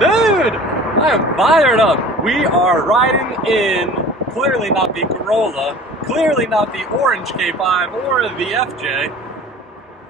Dude, I am fired up. We are riding in clearly not the Corolla, clearly not the Orange K5 or the FJ.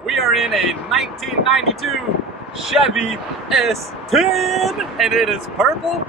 We are in a 1992 Chevy S10 and it is purple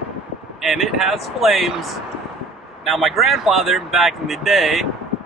and it has flames. Now my grandfather back in the day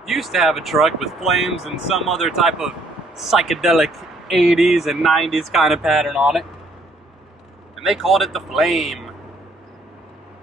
used to have a truck with flames and some other type of psychedelic 80s and 90s kind of pattern on it. And they called it the Flame.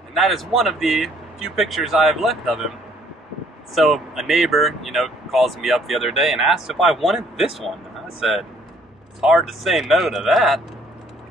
And that is one of the few pictures I have left of him. So a neighbor, you know, calls me up the other day and asked if I wanted this one. I said, it's hard to say no to that.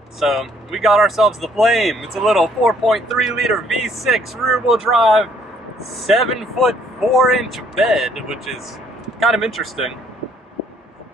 So we got ourselves the Flame. It's a little 4.3 liter V6 rear wheel drive, 7 foot 4 inch bed, which is kind of interesting.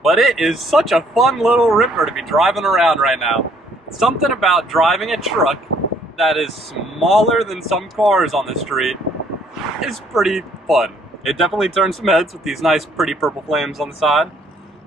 But it is such a fun little ripper to be driving around right now. Something about driving a truck that is smaller than some cars on the street is pretty fun. It definitely turns some heads with these nice pretty purple flames on the side,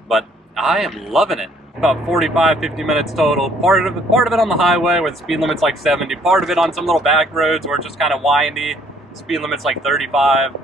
but I am loving it. About 45, 50 minutes total. Part of it, part of it on the highway where the speed limit's like 70. Part of it on some little back roads where it's just kind of windy. Speed limit's like 35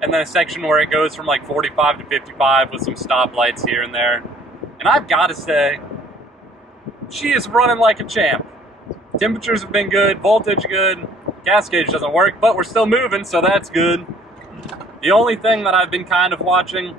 and then a section where it goes from like 45 to 55 with some stoplights here and there. And I've got to say, she is running like a champ. Temperatures have been good, voltage good, gas gauge doesn't work, but we're still moving, so that's good. The only thing that I've been kind of watching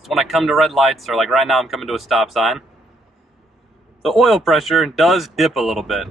is when I come to red lights, or like right now I'm coming to a stop sign, the oil pressure does dip a little bit.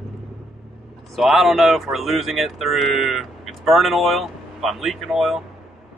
So I don't know if we're losing it through it's burning oil, if I'm leaking oil,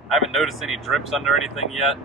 I haven't noticed any drips under anything yet.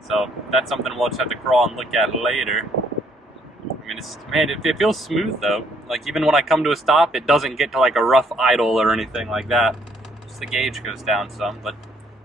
So that's something we'll just have to crawl and look at later. Mean, it's, man, it, it, feels smooth though. Like even when I come to a stop, it doesn't get to like a rough idle or anything like that. Just the gauge goes down some, but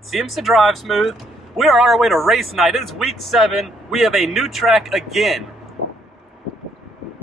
seems to drive smooth. We are on our way to race night. It is week seven. We have a new track again.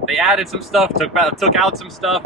They added some stuff, took took out some stuff.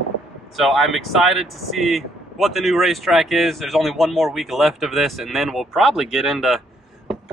So I'm excited to see what the new racetrack is. There's only one more week left of this, and then we'll probably get into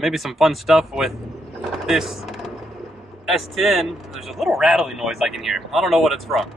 maybe some fun stuff with this S10. There's a little rattling noise I can hear. I don't know what it's from.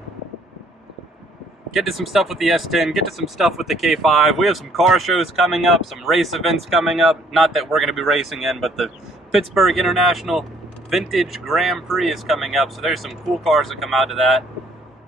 Get to some stuff with the S10, get to some stuff with the K5. We have some car shows coming up, some race events coming up. Not that we're going to be racing in, but the Pittsburgh International Vintage Grand Prix is coming up, so there's some cool cars that come out of that.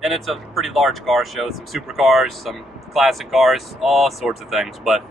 And it's a pretty large car show, some supercars, some classic cars, all sorts of things. But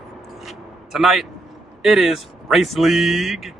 tonight, it is Race League,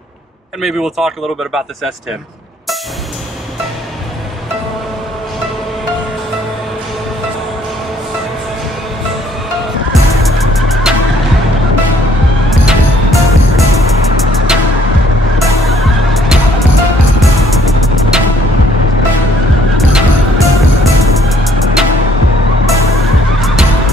and maybe we'll talk a little bit about this S10.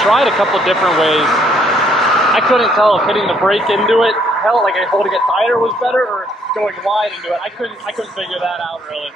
Tried a couple different ways. I couldn't tell if hitting the brake into it, hell, like holding it tighter was better, or going wide into it. I couldn't, I couldn't figure that out really.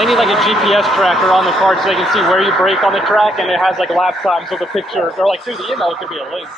They need like a GPS tracker on the car so they can see where you brake on the track, and it has like lap times so the picture, or like through the email, it could be a link.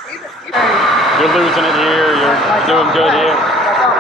You're losing it here, you're doing good here.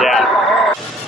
Yeah.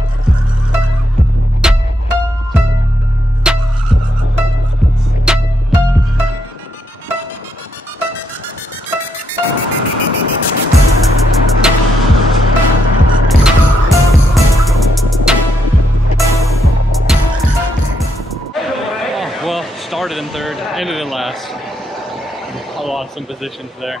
Started in third, ended in last. I lost some positions there.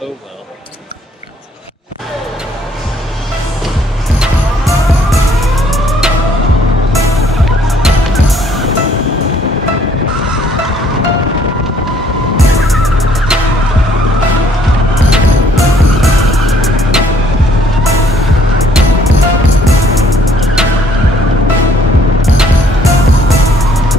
Oh well.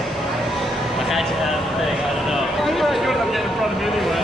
I had to have a thing, I don't know. You ended up getting in front of me anyway.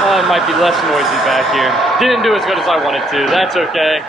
Uh, it might be less noisy back here. Didn't do as good as I wanted to. That's okay.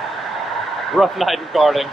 Rough night recording.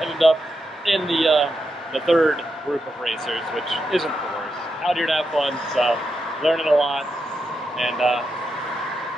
Ended up in the uh, the third group of racers, which isn't the worst. Out here to have fun, so learning a lot, and uh,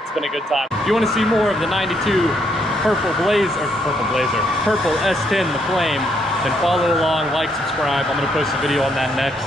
it's been a good time. If you want to see more of the 92 Purple Blazer, Purple Blazer, Purple S10 The Flame, then follow along, like, subscribe. I'm going to post a video on that next.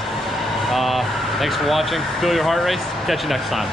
Uh, thanks for watching. Feel your heart race. Catch you next time.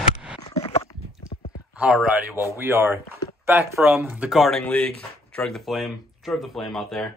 Alrighty, well, we are back from the karting league. Drug the flame, drove the flame out there.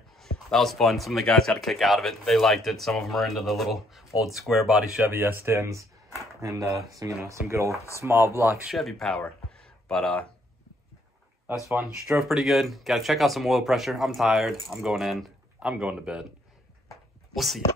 That was fun. Some of the guys got a kick out of it. They liked it. Some of them are into the little old square body Chevy S10s and uh, some, you know, some good old small block Chevy power. But uh, that's fun. She drove pretty good. Got to check out some oil pressure. I'm tired. I'm going in. I'm going to bed. We'll see you.